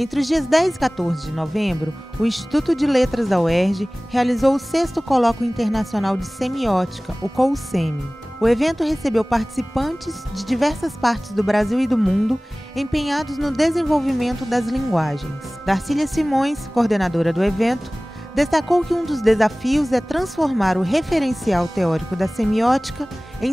Entre os dias 10 e 14 de novembro, o Instituto de Letras da UERJ realizou o sexto Colóquio Internacional de Semiótica, o COUSEMI. O evento recebeu participantes de diversas partes do Brasil e do mundo empenhados no desenvolvimento das linguagens. Darcília Simões, coordenadora do evento, destacou que um dos desafios é transformar o referencial teórico da semiótica em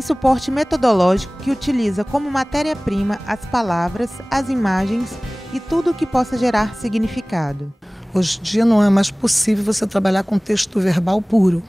suporte metodológico que utiliza como matéria-prima as palavras, as imagens e tudo o que possa gerar significado. Hoje em dia não é mais possível você trabalhar com texto verbal puro.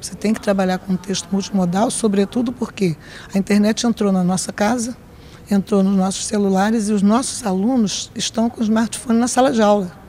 Você tem que trabalhar com texto multimodal, sobretudo porque a internet entrou na nossa casa, entrou nos nossos celulares e os nossos alunos estão com o smartphone na sala de aula.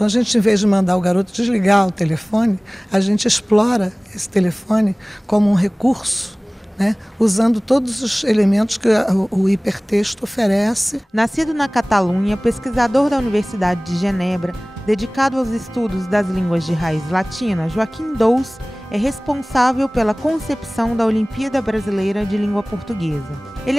Então a gente, em vez de mandar o garoto desligar o telefone, a gente explora esse telefone como um recurso né, usando todos os elementos que o, hipertexto oferece. Nascido na Catalunha, pesquisador da Universidade de Genebra, dedicado aos estudos das línguas de raiz latina, Joaquim Dous é responsável pela concepção da Olimpíada Brasileira de Língua Portuguesa. Ele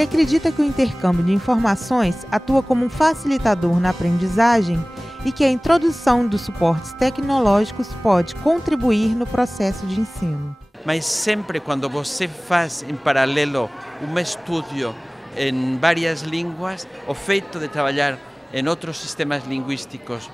acredita que o intercâmbio de informações atua como um facilitador na aprendizagem e que a introdução dos suportes tecnológicos pode contribuir no processo de ensino. Mas sempre quando você faz em paralelo um estudo em várias línguas, o feito de trabalhar em outros sistemas linguísticos,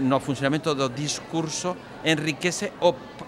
no funcionamento do discurso, enriquece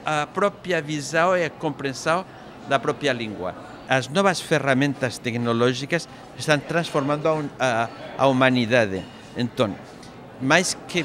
a própria visão e a compreensão da própria língua. As novas ferramentas tecnológicas estão transformando a, a humanidade. Então, mais que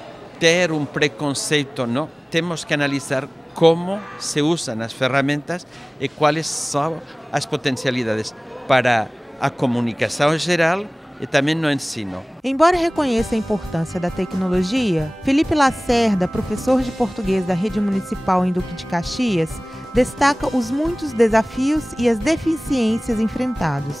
ter um preconceito, não, temos que analisar como se usam as ferramentas e quais são as potencialidades para a comunicação geral e também no ensino. Embora reconheça a importância da tecnologia, Felipe Lacerda, professor de português da Rede Municipal em Duque de Caxias, destaca os muitos desafios e as deficiências enfrentados.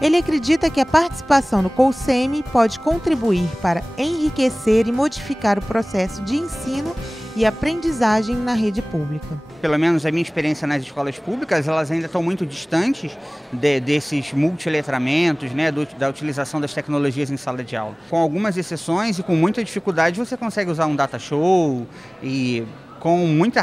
Ele acredita que a participação no COUSEMI pode contribuir para enriquecer e modificar o processo de ensino e aprendizagem na rede pública. Pelo menos a minha experiência nas escolas públicas, elas ainda estão muito distantes de, desses multiletramentos, né, do, da utilização das tecnologias em sala de aula. Com algumas exceções e com muita dificuldade, você consegue usar um data show e com muita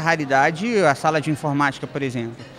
raridade a sala de informática, por exemplo.